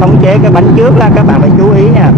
khống chế cái bánh trước là các bạn phải chú ý nha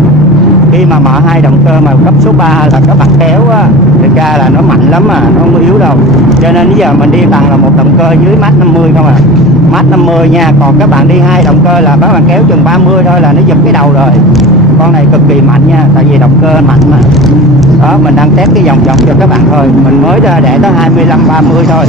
khi mà mở hai động cơ mà cấp số 3 là các bạn kéo á thực ra là nó mạnh lắm mà, nó không yếu đâu. Cho nên bây giờ mình đi bằng là một động cơ dưới mát 50 không à. Mát 50 nha, còn các bạn đi hai động cơ là các bạn kéo chừng 30 thôi là nó giật cái đầu rồi. Con này cực kỳ mạnh nha, tại vì động cơ mạnh mà. Đó, mình đang test cái vòng vòng cho các bạn thôi. Mình mới ra để tới 25 30 thôi.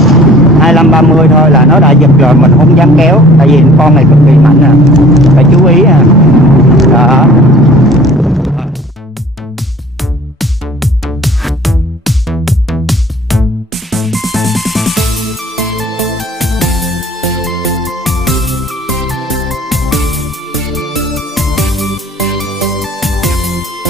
25 30 thôi là nó đã giật rồi, mình không dám kéo, tại vì con này cực kỳ mạnh nè phải chú ý à. Đó.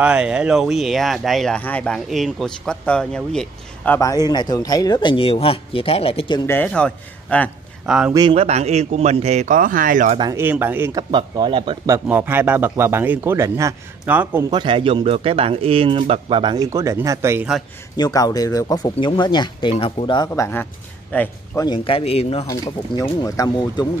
Rồi, hello quý vị ha, đây là hai bạn yên của Squatter nha quý vị. À, bạn yên này thường thấy rất là nhiều ha, chỉ khác là cái chân đế thôi. À, à, nguyên với bạn yên của mình thì có hai loại bạn yên, bạn yên cấp bậc gọi là bậc bậc 1, 2, 3 bậc và bạn yên cố định ha. Nó cũng có thể dùng được cái bạn yên bậc và bạn yên cố định ha, tùy thôi. Nhu cầu thì đều có phục nhúng hết nha, tiền học của đó các bạn ha. Đây, có những cái yên nó không có phục nhúng, người ta mua chúng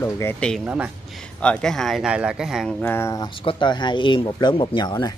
đồ rẻ tiền đó mà. Rồi cái hai này là cái hàng uh, squatter hai yên một lớn một nhỏ nè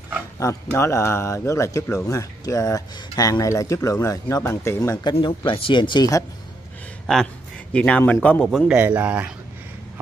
à, nó là rất là chất lượng ha. À, hàng này là chất lượng rồi. Nó bằng tiện bằng cánh nút là CNC hết. À, Việt Nam mình có một vấn đề là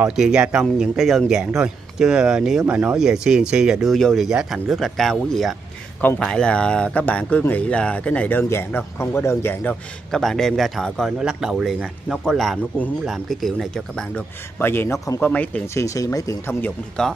họ chỉ gia công những cái đơn giản thôi. Chứ ờ, nếu mà nói về CNC là đưa vô thì giá thành rất là cao quý vị ạ. Không phải là các bạn cứ nghĩ là cái này đơn giản đâu không có đơn giản đâu. Các bạn đem ra thợ coi nó lắc đầu liền à. Nó có làm nó cũng không làm cái kiểu này cho các bạn được. Bởi vì nó không có mấy tiền CNC mấy tiền thông dụng thì có.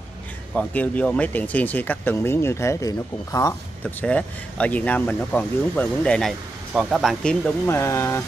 Còn kêu vô mấy tiền CNC cắt từng miếng như thế thì nó cũng khó thực tế ở Việt Nam mình nó còn vướng về vấn đề này. Còn các bạn kiếm đúng ờ, uh,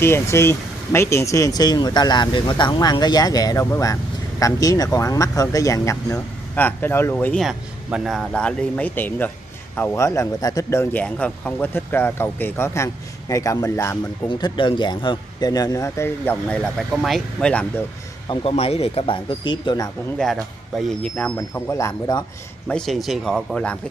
CNC mấy tiền CNC người ta làm thì người ta không ăn cái giá rẻ đâu mấy bạn thậm chí là còn ăn mắc hơn cái vàng nhập nữa. À, cái đó lưu ý nha. Mình à, đã đi mấy tiệm rồi. Hầu hết là người ta thích đơn giản hơn không có thích à, cầu kỳ khó khăn. Ngay cả mình làm mình cũng thích đơn giản hơn. Cho nên à, cái dòng này là phải có máy mới làm được. Không có máy thì các bạn cứ kiếm chỗ nào cũng không ra đâu. Bởi vì Việt Nam mình không có làm cái đó. Máy CNC họ còn làm cái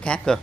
khác cơ.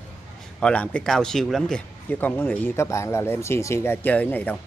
Họ làm cái cao siêu lắm kìa. Chứ không có nghĩ như các bạn là đem CNC ra chơi cái này đâu.